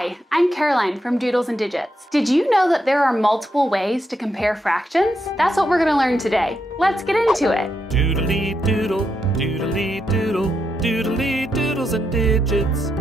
Hi, I'm Caroline from Doodles and Digits. Did you know that there are multiple ways to compare fractions? That's what we're gonna learn today. Let's get into it. Doodly doodle, doodly doodle, doodly doodles and digits.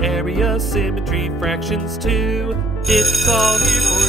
Area, symmetry, fractions too. It's all here for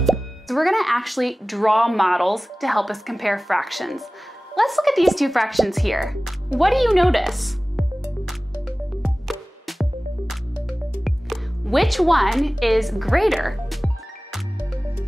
you. So we're gonna actually draw models to help us compare fractions. Let's look at these two fractions here. What do you notice? Which one is greater?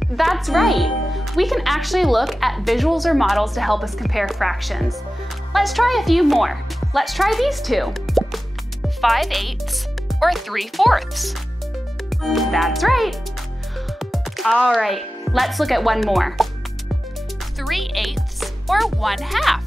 That's right. We can actually look at visuals or models to help us compare fractions. Let's try a few more. Let's try these two. 5 eighths or 3 fourths. That's right. All right, let's look at one more. 3 eighths or 1 half.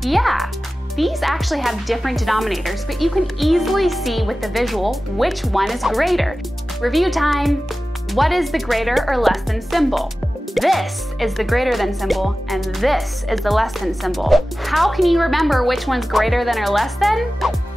Yeah, these actually have different denominators, but you can easily see with the visual which one is greater. Review time. What is the greater or less than symbol? This is the greater than symbol, and this is the less than symbol. How can you remember which one's greater than or less than?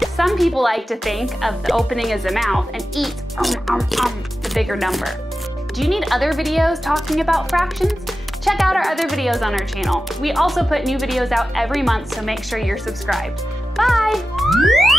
Some people like to think of the opening as a mouth and eat um, um, um, the bigger number. Do you need other videos talking about fractions? Check out our other videos on our channel. We also put new videos out every month, so make sure you're subscribed. Bye!